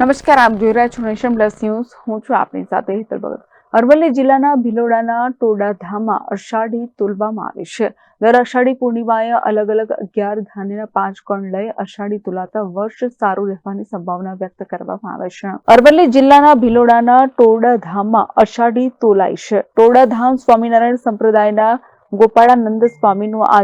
નમસ્કાર, આપ જોઈ રહ્યા છો નેશન પ્લસ ન્યૂઝ. હું છું આપની સાથે હેતલ ભગત. અરવલ્લી જિલ્લાના ભિલોડાના ટોડાધામમાં અષાઢી તુલવામાં આવે છે. દર અષાઢી પૂર્ણિમાએ અલગ અલગ અગિયાર ધાન્યના પાંચ કણ લઈ અષાઢી તુલાતા વર્ષ સારું રહેવાની સંભાવના વ્યક્ત કરવામાં આવે છે. અરવલ્લી જિલ્લાના ભિલોડાના ટોડાધામમાં અષાઢી તોલાય છે. ટોડાધામ સ્વામિનારાયણ સંપ્રદાયના ગોપાળાનંદ સ્વામીનું આ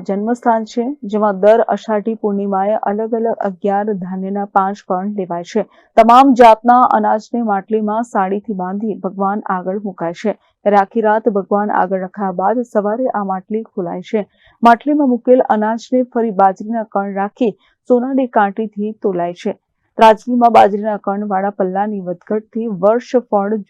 જન્મસ્થાન છે, જેમાં દર અષાઢી પૂર્ણિમાએ અલગ અલગ અગિયાર ધાન્યના પાંચ પણ લેવાય છે. તમામ જાતના અનાજને માટલીમાં સાડીથી બાંધી ભગવાન આગળ મુકાય છે. ત્યારે આખી રાત ભગવાન આગળ રખાયા બાદ સવારે આ માટલી ખોલાય છે. માટલીમાં મૂકેલ અનાજને ફરી બાજરીના કણ રાખી સોનાની કાંટીથી તોલાય છે. રાજગીરમાં બાજરીના કણવાળા પલ્લાની વધઘટથી વર્ષ ફળ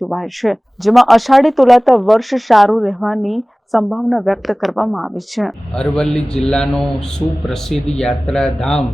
જોવાય છે. જેમાં અષાઢી તોલાતા વર્ષ સારું રહેવાની સંભાવના વ્યક્ત કરવામાં આવી છે. અરવલ્લી જિલ્લાનો સુપ્રસિદ્ધ યાત્રાધામ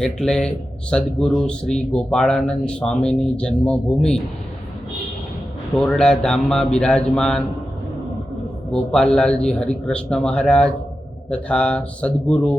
એટલે સદગુરુ શ્રી ગોપાળાનંદ સ્વામીની જન્મભૂમિ. ટોરડા ધામમાં બિરાજમાન ગોપાલલાલજી હરિકૃષ્ણ મહારાજ તથા સદગુરુ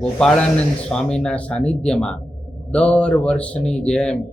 ગોપાળાનંદ સ્વામીના સાનિધ્યમાં દર વર્ષની જેમ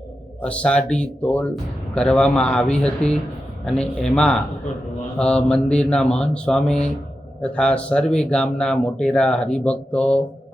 અષાઢી તોલ કરવામાં આવી હતી. અને એમાં મંદિરના મહંત સ્વામી તથા સર્વે ગામના મોટેરા હરિભક્તો,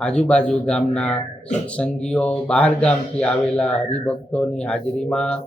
આજુબાજુ ગામના સત્સંગીઓ, બહાર ગામથી આવેલા હરિભક્તોની હાજરીમાં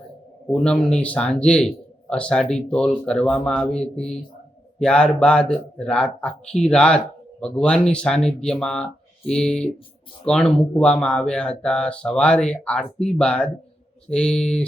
પૂનમની સાંજે અષાઢી તોલ કરવામાં આવી હતી. ત્યારબાદ રાત, આખી રાત ભગવાનની સાનિધ્યમાં એ કણ મૂકવામાં આવ્યા હતા. સવારે આરતી બાદ એ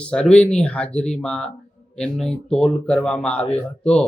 સર્વેની હાજરીમાં એની તોલ કરવામાં આવ્યો હતો.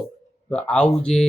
તો આવું જે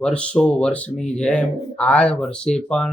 વર્ષો વર્ષની જેમ આ વર્ષે પણ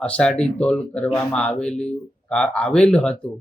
અષાઢી તોલ કરવામાં આવેલું આવેલ હતું.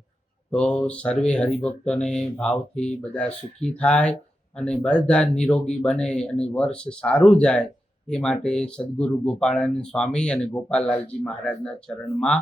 તો સર્વે હરિભક્તોને ભાવથી બધા સુખી થાય અને બધા નિરોગી બને અને વર્ષ સારું જાય એ માટે સદગુરુ ગોપાળાનંદ સ્વામી અને ગોપાલલાલજી મહારાજના ચરણમાં